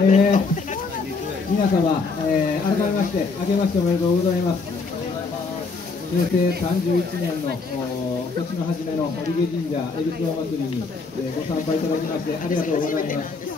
えー皆様、えー改めまして、明けましておめでとうございます。平成31年の年の初めの堀毛神社恵比寿お祭りに、えーご参拝いただきましてありがとうございます。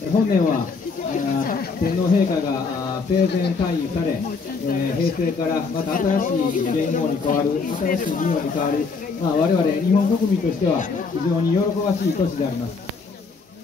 え本年は、え天皇陛下が生前退位され、え平成からまた新しい元号に変わる、新しい民王に変わる、まあ、我々日本国民としては非常に喜ばしい年であります。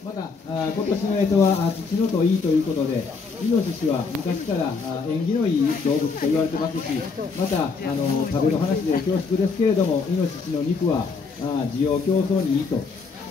また、今年の干支は土のといいということで、イノシシは昔から縁起のいい動物と言われてますし、またあの食べる話で恐縮ですけれども、イノシシの肉はあ需要競争にいいと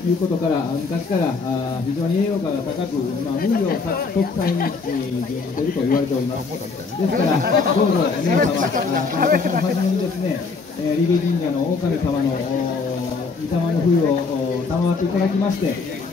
いうことから、昔から非常に栄養価が高く、まあ、無料特産に準じていると言われております。ですから、どうぞ皆様、あ今年の初めにですね、えー、リリ神社の狼様の御霊の冬を賜っていただきまして、